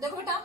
देखो बेटा,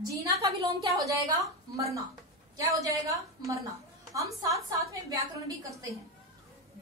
जीना का विलोम क्या हो जाएगा? मरना। क्या हो जाएगा? मरना। हम साथ साथ में व्याकरण भी करते हैं।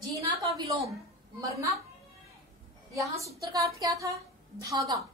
जीना का विलोम, मरना। यहाँ सूत्र का अर्थ क्या था? धागा।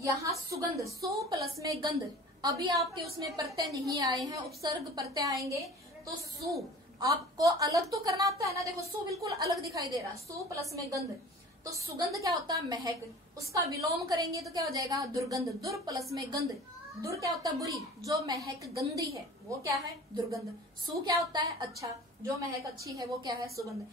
यहाँ सुगंध, सो प्लस में गंध। अभी आपके उसमें प्रत्यय नहीं आए हैं, उपसर्ग प्रत्यय आएँगे तो सु। आपको अलग तो करना आता है ना? देखो, सु बिल्कुल अलग दिखाई दे रहा। सु प्लस में गंध। तो सुगंध क्या होता है? महक। उसका विलोम करेंगे तो क्या हो जाएगा? दुर्गंध। दुर प्लस में गंध। दुर क्या होता है? बुरी। जो महक गंदी है, वो क्या है? दुर्गंध। सु क्या होता है? अच्छा। जो महक अच्छी है, वो क्या है? सुगंध।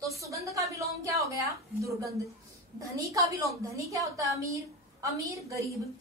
तो सुगंध का विलोम क्या हो गया? दुर्गंध। धनी का विलोम। धनी क्या होता है? अमीर। अमीर, गरीब।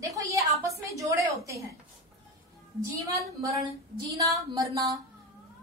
देखो, ये आपस में जोड़े होते हैं। जीवन, मरण, जीना, मरना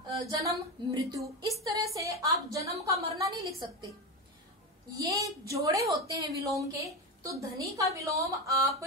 जन्म, मृत्यु। इस तरह से आप जन्म का मरना नहीं लिख सकते। ये जोड़े होते हैं विलोम के तो धनी का विलोम आप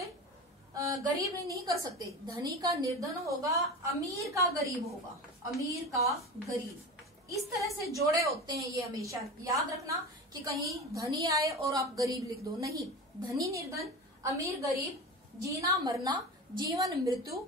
गरीब नहीं कर सकते। धनी का निर्धन होगा, अमीर का गरीब होगा। अमीर का गरीब। इस तरह से जोड़े होते हैं ये हमेशा। याद रखना कि कहीं धनी आए और आप गरीब लिख दो। नहीं। धनी निर्धन, अमीर गरीब, जीना, मरना, जीवन, मृत्यु।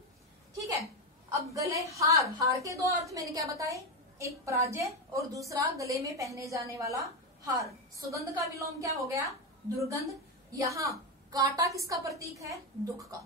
ठीक है? अब गले हार। हार के दो अर्थ मैंने क्या बताए? एक पराजय और दूसरा गले में पहने जाने वाला हार। सुगंध का विलोम क्या हो गया? दुर्गंध। यहाँ काटा किसका प्रतीक है? दुख का।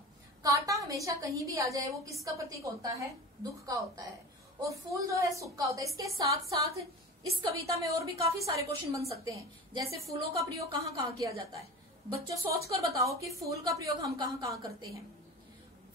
कांटा हमेशा कहीं भी आ जाए वो किसका प्रतीक होता है? दुख का होता है। और फूल जो है सुख का होता है। इसके साथ साथ इस कविता में और भी काफ़ी सारे क्वेश्चन बन सकते हैं। जैसे फूलों का प्रयोग कहाँ कहाँ किया जाता है? बच्चों सोच कर बताओ कि फूल का प्रयोग हम कहाँ कहाँ करते हैं।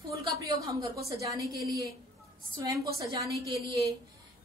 फूल का प्रयोग हम घर को सजाने के लिए स्वयं को सजाने के लिए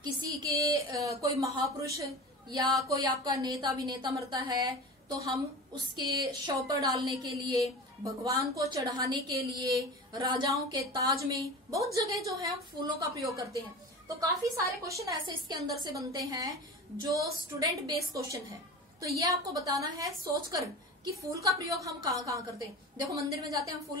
किसी के आ, कोई महापुरुष या कोई आपका नेता अभिनेता मरता है तो हम उसके शव पर डालने के लिए, भगवान को चढ़ाने के लिए, राजाओं के ताज में बहुत जगह जो है हम फूलों का प्रयोग करते हैं। तो काफ़ी सारे क्वेश्चन ऐसे इसके अंदर से बनते हैं, जो स्टूडेंट बेस्ड क्वेश्चन है। तो ये आपको बताना है, सोचकर कि फूल का प्रयोग हम कहाँ कहाँ करते हैं। देखो, मंदिर में जाते हैं, हम फूल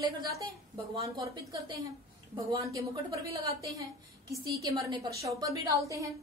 लेकर जाते हैं, भगवान को अर्पित करते हैं, भगवान के मुकुट पर भी लगाते हैं, किसी के मरने पर शव पर भी डालते हैं।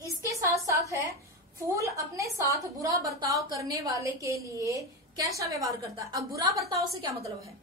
इसके साथ साथ है फूल अपने साथ बुरा बर्ताव करने वाले के लिए कैसा व्यवहार करता है? अब बुरा बर्ताव से क्या मतलब है?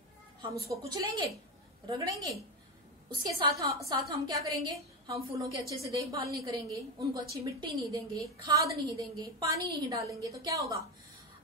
हम उसको कुचलेंगे रगड़ेंगे। उसके साथ साथ हम क्या करेंगे? हम फूलों की अच्छे से देखभाल नहीं करेंगे, उनको अच्छी मिट्टी नहीं देंगे, खाद नहीं देंगे, पानी नहीं डालेंगे तो क्या होगा?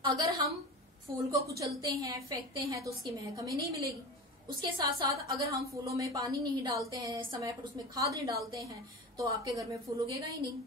अगर हम फूल को कुचलते हैं, फेंकते हैं तो उसकी महक हमें नहीं मिलेगी। उसके साथ साथ अगर हम फूलों में पानी नहीं डालते हैं, समय पर उसमें खाद नहीं डालते हैं तो आपके घर में फूल उगेगा ही नहीं।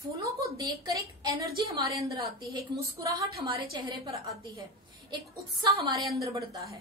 फूलों को देखकर एक एनर्जी हमारे अंदर आती है, एक मुस्कुराहट हमारे चेहरे पर आती है, एक उत्साह हमारे अंदर बढ़ता है।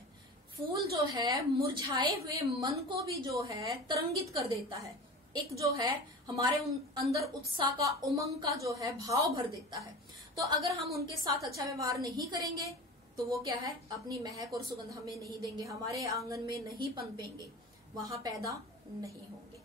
फूल जो है, मुरझाए हुए मन को भी जो है, तरंगित कर देता है। एक जो है, हमारे अंदर उत्साह का, उमंग का जो है, भाव भर देता है। तो अगर हम उनके साथ अच्छा व्यवहार नहीं करेंगे तो वो क्या है, अपनी महक और सुगंध हमें नहीं देंगे, हमारे आँगन में नहीं पनपेंगे, वहाँ पैदा नहीं होंगे।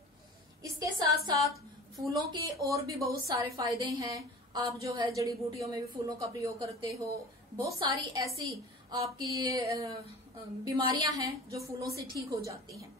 इसके साथ साथ फूलों के और भी बहुत सारे फ़ायदे हैं। आप जो है जड़ी बूटियों में भी फूलों का प्रयोग करते हो। बहुत सारी ऐसी आपकी बीमारियाँ हैं जो फूलों से ठीक हो जाती हैं।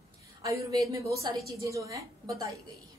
आयुर्वेद में बहुत सारी चीज़ें जो है बताई गई है।